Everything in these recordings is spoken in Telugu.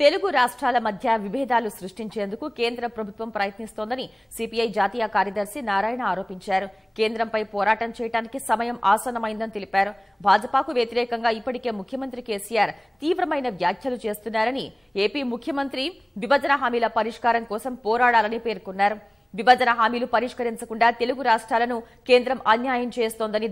తెలుగు రాష్ట్రాల మధ్య విభేదాలు సృష్టించేందుకు కేంద్ర ప్రభుత్వం ప్రయత్నిస్తోందని సిపిఐ జాతీయ కార్యదర్శి నారాయణ ఆరోపించారు. కేంద్రంపై పోరాటం చేయడానికి సమయం ఆసన్నమైందని తెలిపారు. భాజపాకు వ్యతిరేకంగా ఇప్పటికే ముఖ్యమంత్రి కేసీఆర్ తీవ్రమైన వ్యాఖ్యలు చేస్తున్నారని ఏపీ ముఖ్యమంత్రి విభజన హామీల పరిష్కారం కోసం పోరాడాలని పేర్కొన్నారు. విభజన హామీలు పరిష్కరించకుండా తెలుగు రాష్ట్రాలను కేంద్రం అన్యాయం చేస్తోందని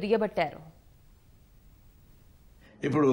దుయ్యబట్టారు. ఇప్పుడు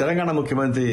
తెలంగాణ ముఖ్యమంత్రి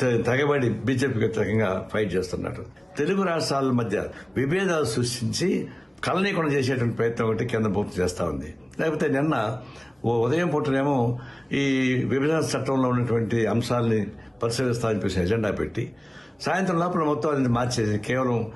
తెగబడి బీజేపీకి వ్యతిరేకంగా ఫైట్ చేస్తున్నారు తెలుగు రాష్ట్రాల మధ్య విభేదాలు సృష్టించి కలనీకుండా చేసేటువంటి ప్రయత్నం ఒకటి కేంద్ర ప్రభుత్వం చేస్తా ఉంది. లేకపోతే నిన్న ఓ ఉదయం పూటనేమో ఈ విభజన చట్టంలో ఉన్నటువంటి అంశాలని పరిశీలిస్తామని చెప్పేసి ఎజెండా పెట్టి సాయంత్రం లోపల మొత్తం అది మార్చేసి కేవలం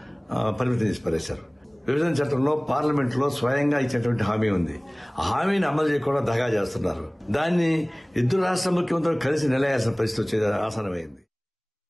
పరిమితం చేసి పడేశారు విభజన చట్టంలో పార్లమెంట్లో స్వయంగా ఇచ్చినటువంటి హామీ ఉంది. ఆ హామీని అమలు చేయకుండా దగా చేస్తున్నారు. దాన్ని ఇద్దరు రాష్ట్ర ముఖ్యమంత్రులు కలిసి నిలయాల్సిన పరిస్థితి వచ్చేది ఆసనమైంది.